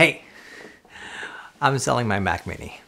Hey, I'm selling my Mac Mini.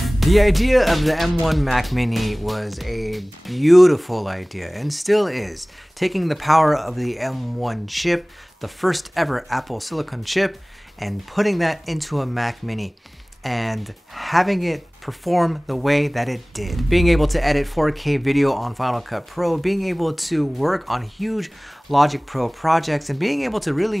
The idea of the M1 Mac Mini was a beautiful idea and still is, taking the power of the M1 chip, the first ever Apple Silicon chip, and putting that into a Mac Mini and having it perform the way that it did. Being able to edit 4K video on Final Cut Pro, being able to work on huge Logic Pro projects, and being able to really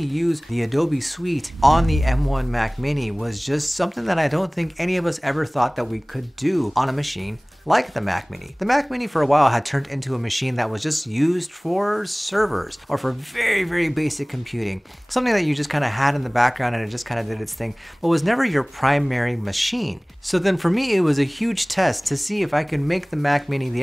use the Adobe Suite on the M1 Mac Mini was just something that I don't think any of us ever thought that we could do on a machine like the Mac Mini. The Mac Mini for a while had turned into a machine that was just used for servers or for very, very basic computing. Something that you just kind of had in the background and it just kind of did its thing, but was never your primary machine. So then for me, it was a huge test to see if I could make the Mac Mini, the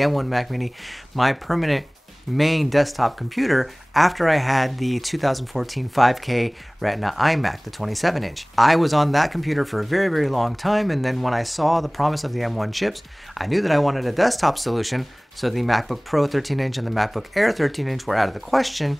M1 Mac Mini, my permanent main desktop computer after I had the 2014 5K Retina iMac, the 27 inch. I was on that computer for a very, very long time. And then when I saw the promise of the M1 chips, I knew that I wanted a desktop solution. So the MacBook Pro 13 inch and the MacBook Air 13 inch were out of the question.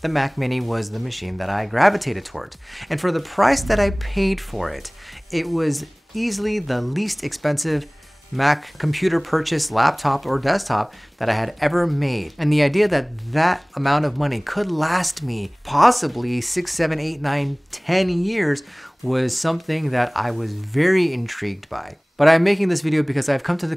The Mac Mini was the machine that I gravitated toward. And for the price that I paid for it, it was easily the least expensive Mac computer purchase, laptop, or desktop that I had ever made. And the idea that that amount of money could last me possibly six, seven, eight, nine, ten years was something that I was very intrigued by. But I'm making this video because I've come to the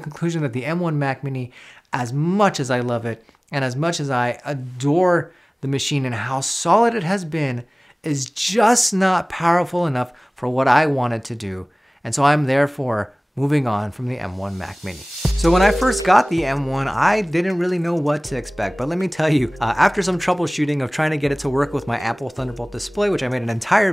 conclusion that the M1 Mac Mini, as much as I love it, and as much as I adore the machine and how solid it has been, is just not powerful enough for what I wanted to do. And so I'm therefore moving on from the M1 Mac Mini. So when I first got the M1, I didn't really know what to expect, but let me tell you, uh, after some troubleshooting of trying to get it to work with my Apple Thunderbolt display, which I made an entire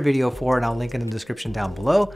video for and I'll link in the description down below,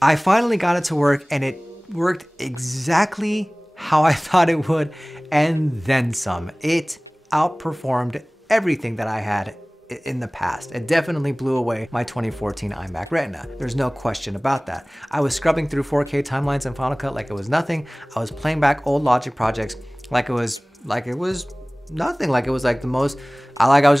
I finally got it to work and it worked exactly how I thought it would and then some. It outperformed everything that I had in the past. It definitely blew away my 2014 iMac Retina. There's no question about that. I was scrubbing through 4K timelines in Final Cut like it was nothing. I was playing back old Logic projects like it was like it was nothing like it was like the most I like I was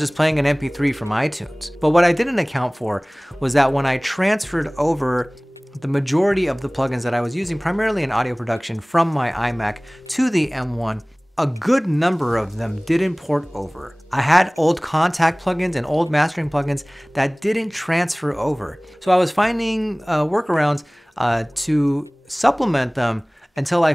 just playing an MP3 from iTunes. But what I didn't account for was that when I transferred over the majority of the plugins that I was using primarily in audio production from my iMac to the M1 a good number of them didn't port over. I had old Kontakt plugins and old mastering plugins that didn't transfer over. So I was finding uh, workarounds uh, to supplement them until I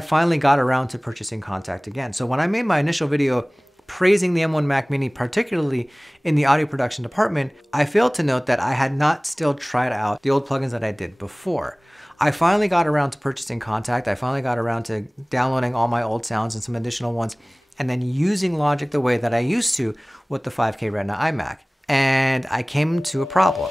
finally got around to purchasing Kontakt again. So when I made my initial video praising the M1 Mac Mini, particularly in the audio production department, I failed to note that I had not still tried out the old plugins that I did before. I finally got around to purchasing Kontakt. I finally got around to downloading all my old sounds and some additional ones, and then using Logic the way that I used to with the 5K Retina iMac. And I came to a problem.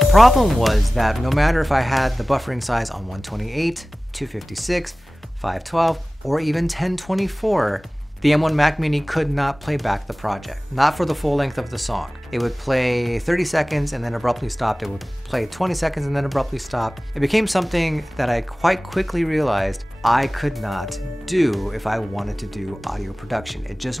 The problem was that no matter if I had the buffering size on 128, 256, 512, or even 1024, the M1 Mac Mini could not play back the project, not for the full length of the song. It would play 30 seconds and then abruptly stopped. It would play 20 seconds and then abruptly stop. It became something that I quite quickly realized I could not do if I wanted to do audio production. It just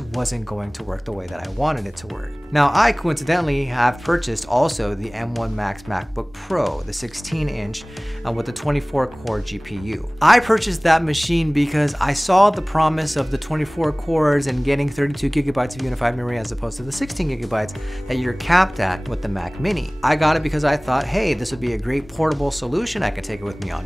wasn't going to work the way that I wanted it to work. Now, I coincidentally have purchased also the M1 Max MacBook Pro, the 16 inch uh, with the 24 core GPU. I purchased that machine because I saw the promise of the 24 cores and getting 32 gigabytes of unified memory as opposed to the 16 gigabytes that you're capped at with the Mac Mini. I got it because I thought, hey, this would be a great portable solution. I could take it with me on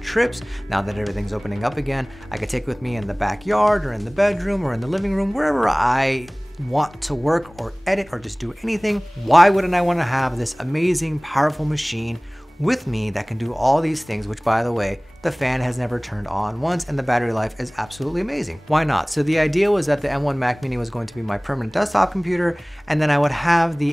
trips now that everything's opening up again. I could take it with me in the backyard or in the bedroom or in the living room, wherever I want to work or edit or just do anything. Why wouldn't I want to have this amazing, powerful machine with me that can do all these things, which by the way, the fan has never turned on once and the battery life is absolutely amazing. Why not? So the idea was that the M1 Mac Mini was going to be my permanent desktop computer and then I would have the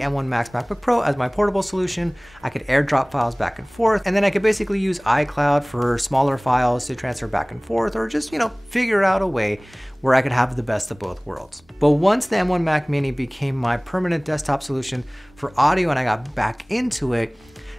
M1 Max MacBook Pro as my portable solution. I could airdrop files back and forth and then I could basically use iCloud for smaller files to transfer back and forth or just, you know, figure out a way where I could have the best of both worlds. But once the M1 Mac Mini became my permanent desktop solution for audio and I got back into it,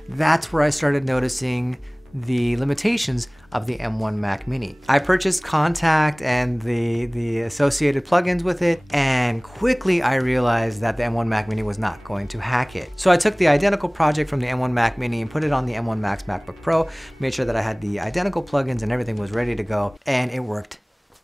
that's where I started noticing the limitations of the M1 Mac Mini. I purchased Kontakt and the, the associated plugins with it, and quickly I realized that the M1 Mac Mini was not going to hack it. So I took the identical project from the M1 Mac Mini and put it on the M1 Max MacBook Pro, made sure that I had the identical plugins and everything was ready to go, and it worked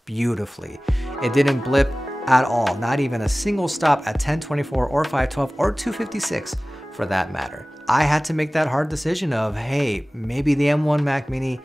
beautifully. It didn't blip at all, not even a single stop at 1024 or 512 or 256 for that matter. I had to make that hard decision of, hey, maybe the M1 Mac Mini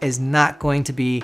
is not going to be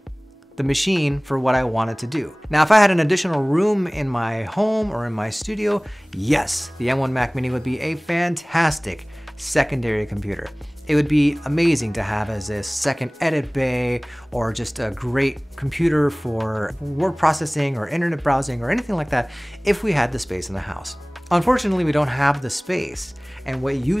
the machine for what I wanted to do. Now, if I had an additional room in my home or in my studio, yes, the M1 Mac Mini would be a fantastic secondary computer. It would be amazing to have as a second edit bay or just a great computer for word processing or internet browsing or anything like that if we had the space in the house. Unfortunately, we don't have the space and what you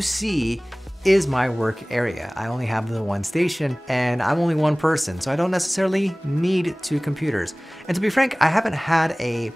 see is my work area. I only have the one station and I'm only one person, so I don't necessarily need two computers. And to be frank, I haven't had a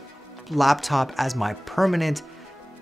laptop as my permanent,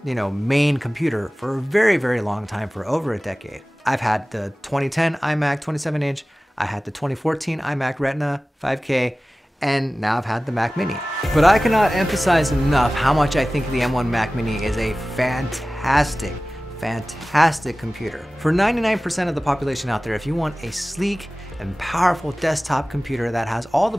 you know, main computer for a very, very long time, for over a decade. I've had the 2010 iMac 27 inch, I had the 2014 iMac Retina 5K, and now I've had the Mac Mini. But I cannot emphasize enough how much I think the M1 Mac Mini is a fantastic fantastic computer. For 99% of the population out there, if you want a sleek and powerful desktop computer that has all the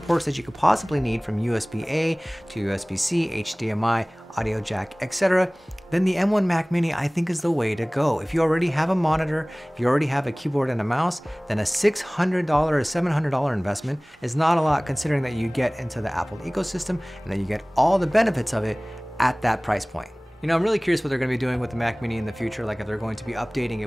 ports that you could possibly need from USB-A to USB-C, HDMI, audio jack, etc., then the M1 Mac Mini I think is the way to go. If you already have a monitor, if you already have a keyboard and a mouse, then a $600 or $700 investment is not a lot considering that you get into the Apple ecosystem and that you get all the benefits of it at that price point. You know, I'm really curious what they're going to be doing with the Mac Mini in the future, like if they're going to be updating it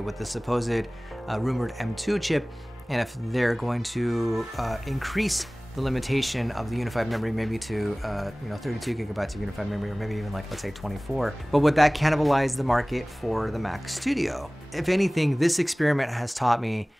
with the supposed uh, rumored M2 chip, and if they're going to uh, increase the limitation of the unified memory maybe to uh, you know 32 gigabytes of unified memory or maybe even like let's say 24 but would that cannibalize the market for the mac studio? If anything this experiment has taught me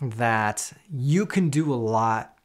that you can do a lot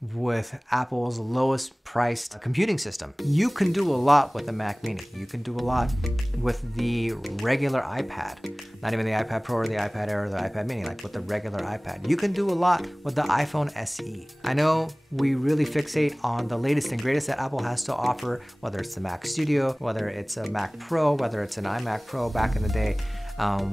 with Apple's lowest priced computing system. You can do a lot with the Mac Mini. You can do a lot with the regular iPad. Not even the iPad Pro or the iPad Air or the iPad Mini, like with the regular iPad. You can do a lot with the iPhone SE. I know we really fixate on the latest and greatest that Apple has to offer, whether it's the Mac Studio, whether it's a Mac Pro, whether it's an iMac Pro back in the day um,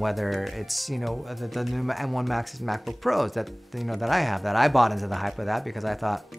whether it's you know the, the new M1 Max's MacBook Pros that you know that I have that I bought into the hype of that because I thought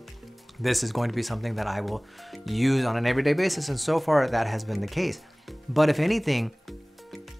this is going to be something that I will use on an everyday basis and so far that has been the case. But if anything,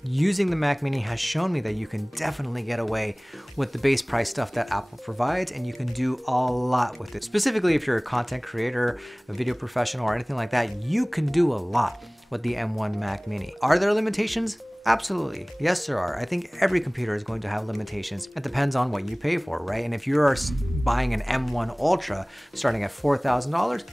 using the Mac Mini has shown me that you can definitely get away with the base price stuff that Apple provides and you can do a lot with it. Specifically if you're a content creator, a video professional or anything like that, you can do a lot with the M1 Mac Mini. Are there limitations? Absolutely. Yes, there are. I think every computer is going to have limitations. It depends on what you pay for, right? And if you're buying an M1 Ultra starting at $4,000,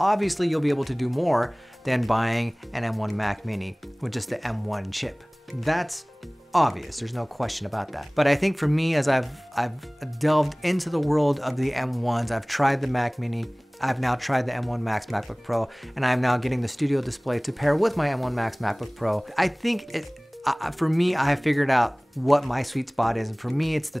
obviously you'll be able to do more than buying an M1 Mac Mini with just the M1 chip. That's obvious. There's no question about that. But I think for me, as I've, I've delved into the world of the M1s, I've tried the Mac Mini, I've now tried the M1 Max MacBook Pro, and I'm now getting the studio display to pair with my M1 Max MacBook Pro. I think it, uh, for me, I have figured out what my sweet spot is. And for me, it's the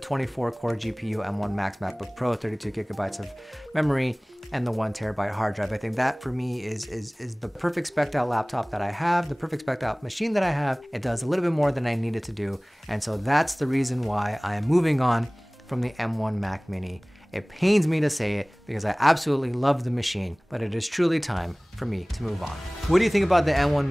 24 core GPU M1 Max MacBook Pro, 32 gigabytes of memory and the one terabyte hard drive. I think that for me is, is, is the perfect spec out laptop that I have, the perfect spec out machine that I have. It does a little bit more than I needed to do. And so that's the reason why I am moving on from the M1 Mac Mini it pains me to say it because I absolutely love the machine, but it is truly time for me to move on. What do you think about the M1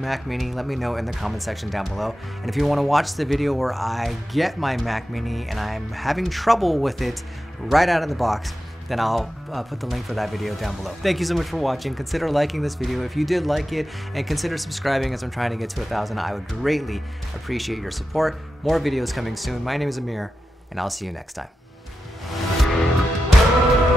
Mac Mini? Let me know in the comment section down below. And if you wanna watch the video where I get my Mac Mini and I'm having trouble with it right out of the box, then I'll uh, put the link for that video down below. Thank you so much for watching. Consider liking this video if you did like it and consider subscribing as I'm trying to get to a thousand. I would greatly appreciate your support. More videos coming soon. My name is Amir and I'll see you next time.